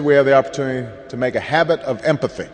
We have the opportunity to make a habit of empathy.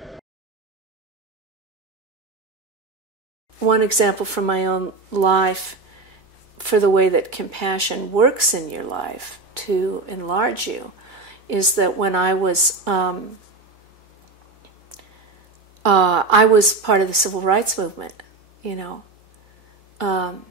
One example from my own life for the way that compassion works in your life to enlarge you is that when I was um, uh, I was part of the civil rights movement, you know, um,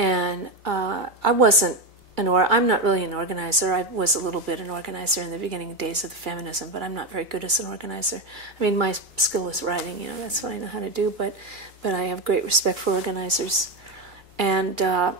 and uh, I wasn't an or I'm not really an organizer. I was a little bit an organizer in the beginning days of the feminism, but I'm not very good as an organizer. I mean, my skill is writing, you know, that's what I know how to do. But but I have great respect for organizers, and uh,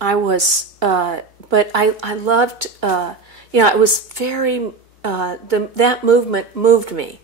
I was. Uh, but I I loved. Uh, you know, it was very. Uh, the that movement moved me.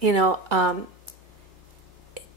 You know, um,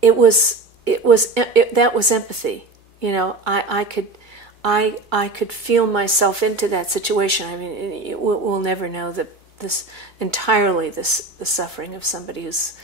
it was it was it, that was empathy. You know, I I could I I could feel myself into that situation. I mean, we'll never know the this entirely this the suffering of somebody who's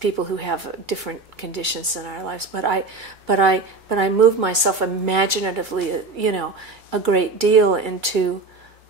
people who have different conditions in our lives. But I but I but I move myself imaginatively, you know, a great deal into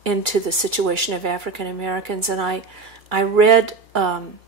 into the situation of African Americans, and I I read um,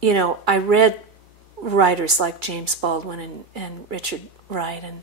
you know I read writers like James Baldwin and, and Richard Wright and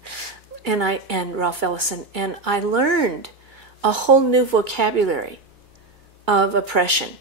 and I and Ralph Ellison, and I learned a whole new vocabulary of oppression,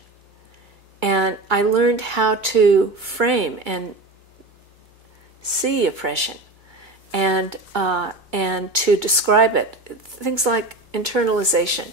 and I learned how to frame and see oppression, and uh, and to describe it. Things like internalization.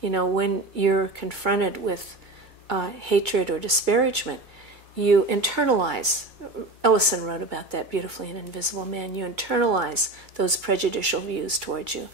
You know, when you're confronted with uh, hatred or disparagement, you internalize. Ellison wrote about that beautifully in Invisible Man. You internalize those prejudicial views towards you.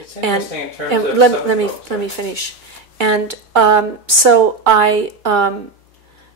It's interesting and, in terms and of let, let me let me finish. And um, so I, um,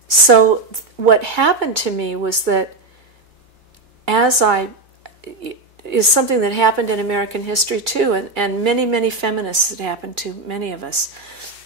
so what happened to me was that as I is something that happened in American history too, and, and many many feminists it happened to many of us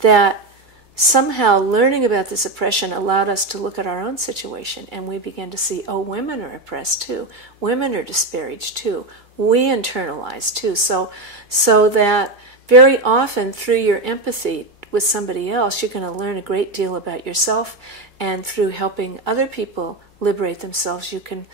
that somehow learning about this oppression allowed us to look at our own situation and we began to see oh women are oppressed too. Women are disparaged too. We internalize too. So so that very often through your empathy with somebody else you're going to learn a great deal about yourself and through helping other people liberate themselves you can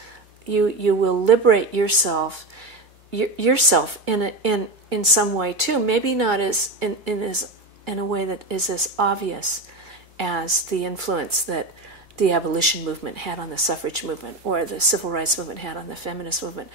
you you will liberate yourself yourself in a, in in some way too. Maybe not as in, in as in a way that is as obvious as the influence that the abolition movement had on the suffrage movement or the civil rights movement had on the feminist movement.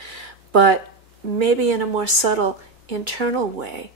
But maybe in a more subtle internal way,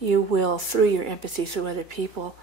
you will, through your empathy through other people,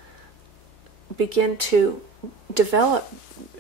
begin to develop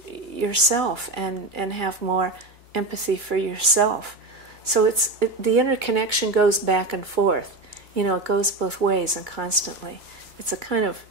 yourself and, and have more empathy for yourself. So it's it, the interconnection goes back and forth. You know, it goes both ways and constantly it's a kind of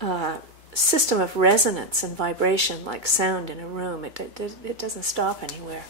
uh, system of resonance and vibration, like sound in a room. It, it, it doesn't stop anywhere.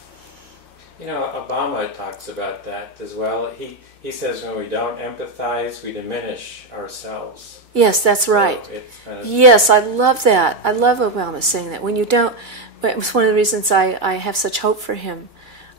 You know, Obama talks about that as well. He he says when we don't empathize, we diminish ourselves. Yes, that's right. So kind of yes, I love that. I love Obama saying that. When you don't, it was one of the reasons I, I have such hope for him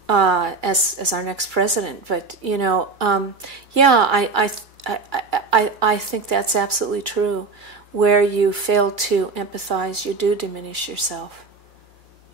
uh, as as our next president. But you know, um, yeah, I I I, I, I think that's absolutely true. Where you fail to empathize, you do diminish yourself.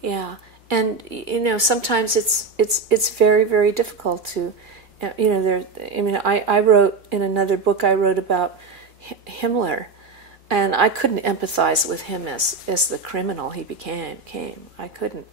Yeah, and you know sometimes it's it's it's very very difficult to, uh, you know there. I mean, I I wrote in another book I wrote about Himmler, and I couldn't empathize with him as as the criminal he became. Came I couldn't,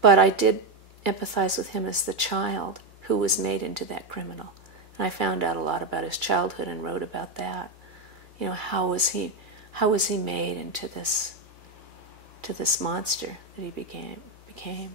but I did empathize with him as the child who was made into that criminal. And I found out a lot about his childhood and wrote about that. You know, how was he how was he made into this to this monster that he became became.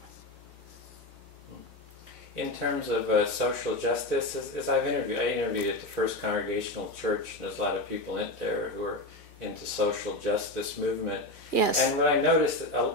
In terms of uh, social justice, as, as, I've interviewed, I interviewed at the First Congregational Church, and there's a lot of people in there who are into social justice movement. Yes. And what I noticed, a,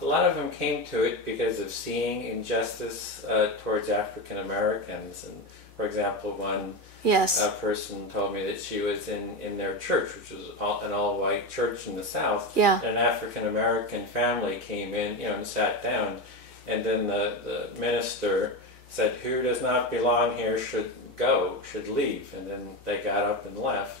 a lot of them came to it because of seeing injustice uh, towards African Americans and for example, one yes. uh, person told me that she was in, in their church, which was all, an all white church in the South. Yeah. An African American family came in, you know, and sat down, and then the, the minister said, "Who does not belong here should go, should leave," and then they got up and left.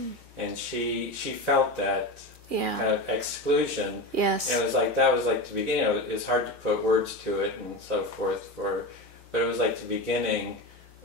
Mm. and she she felt that Yeah. kind of exclusion. Yes. And it was like that was like the beginning. It. It's hard to put words to it and so forth. For, but it was like the beginning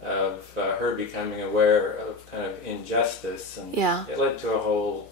of uh, her becoming aware of kind of injustice, and Yeah. it led to a whole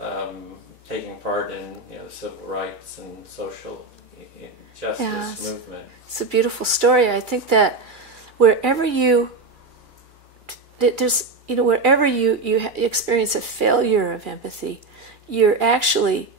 um, taking part in you know civil rights and social i- i- justice movement. It's a beautiful story. I think that wherever you there's you know wherever you you experience a failure of empathy, you're actually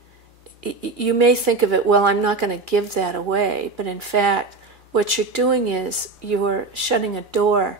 you may think of it well I'm not going to give that away, but in fact what you're doing is you're shutting a door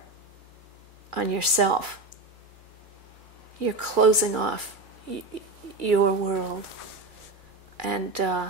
on yourself. You're closing off y- your world, and. Uh,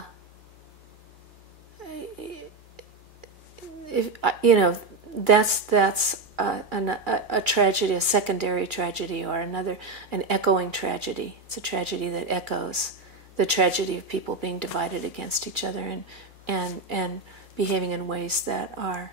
if you know that's that's a, a, a tragedy, a secondary tragedy, or another an echoing tragedy. It's a tragedy that echoes the tragedy of people being divided against each other and and and behaving in ways that are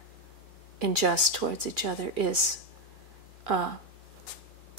unjust towards each other. Is uh,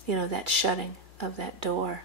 you know that shutting of that door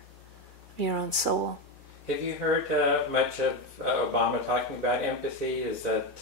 of your own soul. Have you heard uh, much of uh, Obama talking about empathy? Is that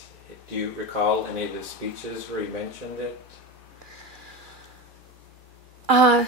do you recall any of his speeches where he mentioned it? Uh,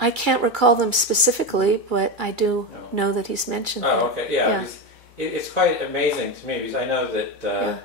I can't recall them specifically, but I do No. know that he's mentioned. Oh, okay, yeah. Yeah. because It, it's quite amazing to me because I know that uh,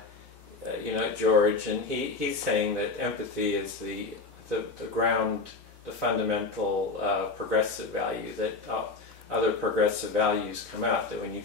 uh, you know George, and he, he's saying that empathy is the the, the ground, the fundamental uh, progressive value that uh, other progressive values come out that when you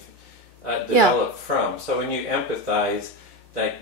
uh, develop from. So when you empathize, that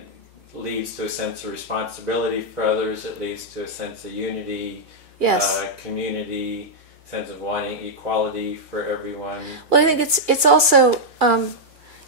leads to a sense of responsibility for others. It leads to a sense of unity, Yes. uh, community, sense of wanting equality for everyone. Well, I think it's it's also, um,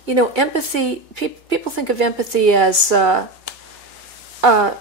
you know, empathy. Pe- people think of empathy as uh, uh,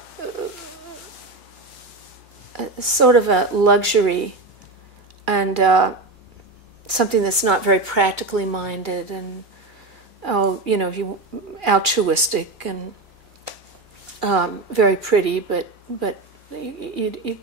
sort of a luxury and uh, something that's not very practically minded and oh, you know, you altruistic and um, very pretty, but but you, you you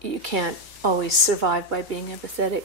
you can't always survive by being empathetic.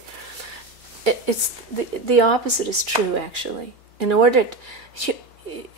It, it's the, the opposite is true actually. In order to,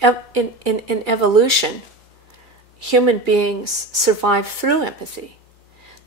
in, in, in evolution human beings survive through empathy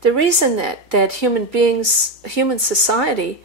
the reason that, that human beings human society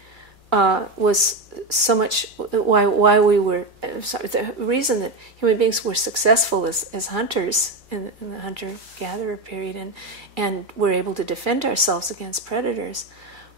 uh, was so much why why we were uh, sorry, the reason that human beings were successful as, as hunters in, the- in the hunter gatherer period and and were able to defend ourselves against predators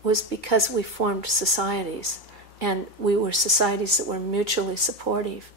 was because we formed societies and we were societies that were mutually supportive.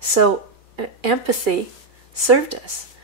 So uh, empathy served us